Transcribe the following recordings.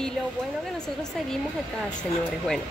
Y lo bueno que nosotros seguimos acá, señores, bueno,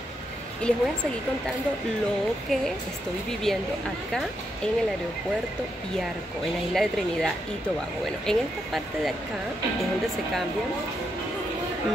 y les voy a seguir contando lo que estoy viviendo acá en el aeropuerto Piarco, en la isla de Trinidad y Tobago. Bueno, en esta parte de acá es donde se cambian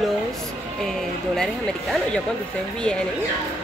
los eh, dólares americanos. Ya cuando ustedes vienen,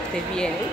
ustedes vienen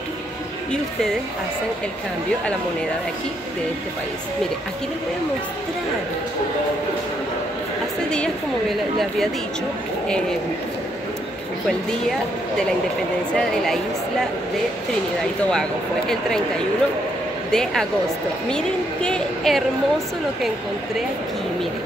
y ustedes hacen el cambio a la moneda de aquí, de este país. Mire, aquí les voy a mostrar. Hace días, como les había dicho, eh, fue el día de la independencia de la isla de Trinidad y Tobago. Fue el 31 de agosto. Miren qué hermoso lo que encontré aquí, miren.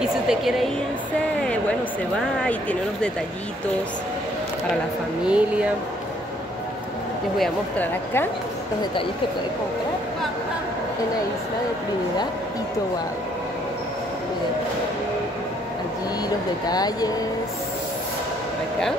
Y si usted quiere irse, bueno, se va y tiene unos detallitos para la familia. Les voy a mostrar acá los detalles que puede comprar en la isla de Trinidad y Tobago. Miren los detalles acá.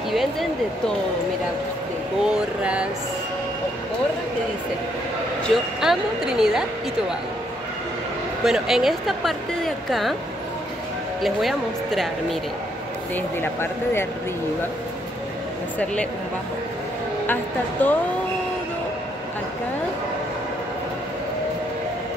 Aquí venden de todo mira de gorras. Gorras que dice yo amo Trinidad y Tobago bueno en esta parte de acá les voy a mostrar miren desde la parte de arriba hacerle un bajo hasta todo acá.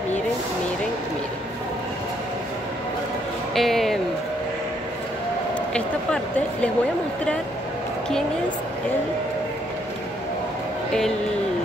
Miren, miren, miren. Em, esta parte les voy a mostrar quién es el, el,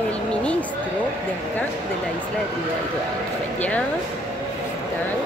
el ministro de acá, de la isla de Trinidad y allá están.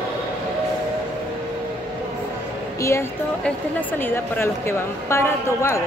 Y esto, esta es la salida para los que van para Tobago.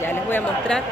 Ya les voy a mostrar.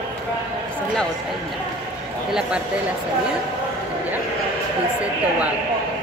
Esa es la otra isla. Es la parte de la salida dice Tobago.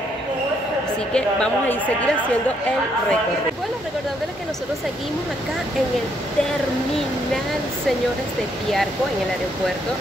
Así que vamos a ir seguir haciendo el recorrido. Bueno, recordándoles que nosotros seguimos acá en el terminal, señores, de Piarco, en el aeropuerto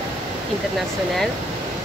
internacional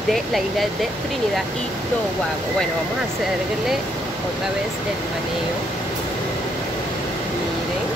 de la isla de Trinidad y Tobago. Bueno, vamos a hacerle otra vez el paneo. Miren.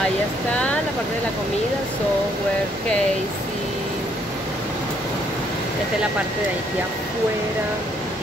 Ahí está la parte de la comida, software, Casey, esta es la parte de aquí afuera.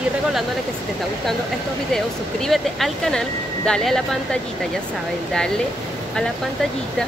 Y recordándole que si te está gustando estos videos, suscríbete al canal, dale a la pantallita, ya saben, dale a la pantallita,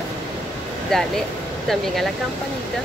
dale también a la campanita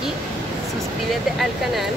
y suscríbete al canal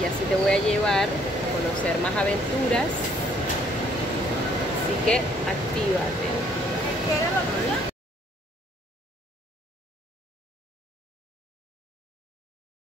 y así te voy a llevar a conocer más aventuras. Así que actívate.